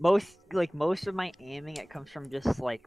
most like most of my aiming it comes from just like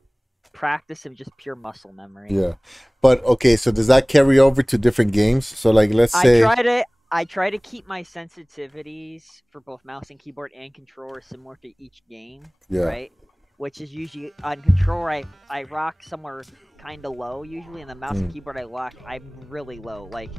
practice and just pure muscle memory. Yeah, but okay. So does that carry over to different games? So like, let's say I try to I try to keep my sensitivities for both mouse and keyboard and controller similar to each game, yeah, right? Which is usually on controller I I rock somewhere kind of low usually, and the mouse and Mm. keyboard I lock I'm really low. Like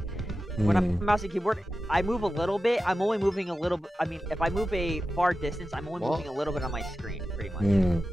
when I'm Mm, mouse and keyboard, I move a little bit. I'm only moving a little. I mean, if I move a far distance, I'm only What? moving a little bit on my screen, pretty much. mm.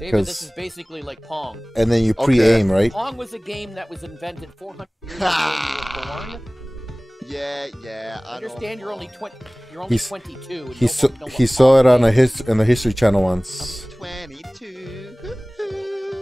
David, this 'Cause- is basically like Pong. and then you pre-aim, right? Pong was a game that was invented 400 years before you were born. Yeah, yeah. I I understand you're only 20. You're only He's- 22. and He you saw don't he saw it on a his on the History Channel once. 22. Hoo-hoo.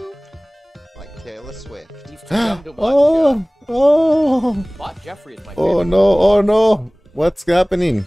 Like Taylor Swift. He's too young to watch. oh, oh, uh, Bot Jeffrey is my oh no, oh no! What's happening?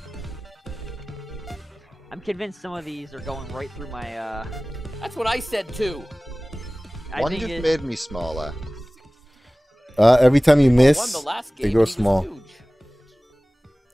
I'm convinced some of these are going right through my. uh That's what I said too. I One just it, made me smaller. Uh, every time you miss, the last it game. goes he small. huge.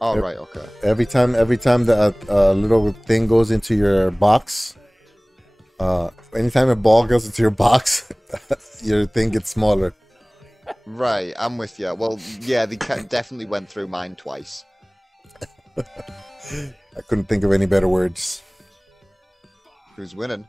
Oh, Yep. right, okay. every time every time the uh, little thing goes into your box, uh, anytime a ball goes into your box, your thing gets smaller. Right, I'm with you. Well, yeah, they ca- definitely went through mine twice. I couldn't think of any better words. Who's winning?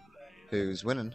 Who's winning?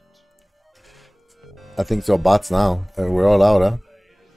I think so. Bots now, and we're all out, huh?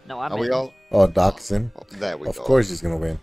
no, I'm Are we all? Oh, Doc's in. Oh, there we Of go. course he's gonna win.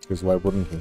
Because why wouldn't he?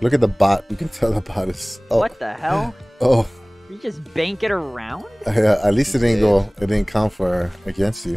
Look at the bot. You can tell the bot is. Oh, What the hell? oh. You just bank it around? Yeah, at least it didn't go. It didn't count for against you.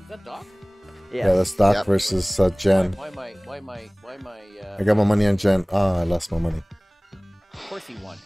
Is that Doc? Yeah, Yeah. that's Doc Yep. versus uh, Jen. Why, why am I? Why am I? Why am I? Uh, I got my money on Jen. Ah, I lost my money. of course he won.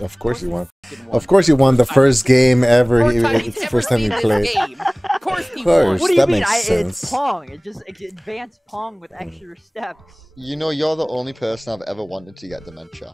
Of course he won. Fucking won. Of course he won the first game ever. First He, time it's the first time he played. Of course he won. What do you that mean? makes I, sense. it's Pong. It just it's advanced Pong with extra steps. You know, you're the only person I've ever wanted to get dementia.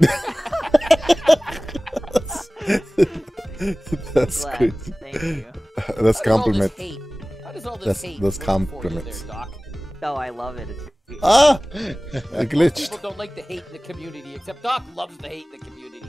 that's Glad. good. Thank you. That's How does all this compliment. hate- How does all this That's- hate those work for you compliments. there, Doc? Oh, I love it. It's, Ah, I People don't like the hate in the community, except Doc loves the hate in the community.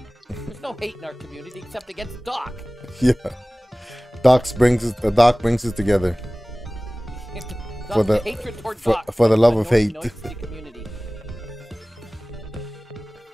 There's no hate in our community except against Doc. Yeah. Doc brings it. The Doc brings it together. Doc, For the- hatred toward for- Doc for the love of hate. the community.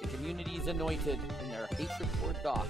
The community is anointed in their hatred toward Doc.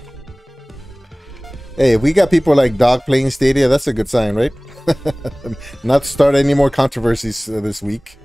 Hey, if we got people like Doc playing Stadia, that's a good sign, right? Not start any more controversies uh, this week.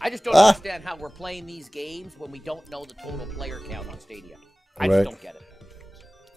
I just don't Ah. understand how we're playing these games when we don't know the total player count on Stadia. I Right. just don't get it.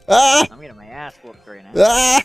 Ah, I'm getting my ass whooped right now. ah.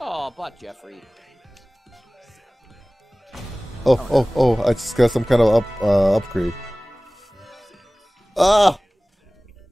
Oh, but Jeffrey. Oh, oh, oh! I just got some kind of up uh, upgrade. Ah!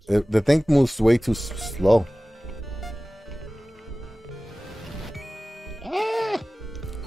The, the thing moves way too s- slow.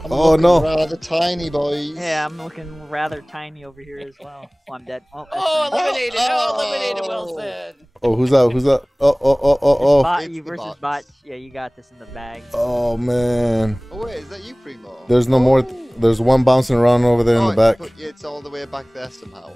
I'm Oh, looking no. Rather tiny, boys. Yeah, I'm looking rather tiny over here as well. Oh, I'm dead. Oh, Oh, eliminated! Oh, Oh. eliminated Wilson! Oh, who's that? Who's that? Oh, oh, oh, oh, oh! bot, It's you the versus bots. bot. Yeah, you got this in the bag. Oh man! Oh, wait, is that you, Primo? There's no more. Oh. There's one bouncing around over there in Oh, the back. It's, it's all the way back there somehow.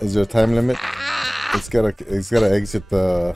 Is there a time limit? Ah! It's gotta. It's gotta exit the.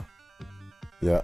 Yeah.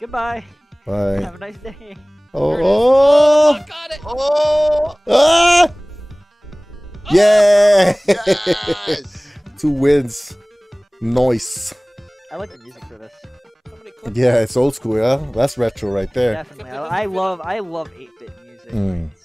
Goodbye. Bye. Have a nice day. Oh, There it is. Oh! Oh, oh! I got it! Oh! Ah! Yeah! Yes! Two wins. Nice. I like the music for this. Yeah, it's old school, yeah. That's retro right there. Definitely. I, I love I love 8-bit music. Mm. It's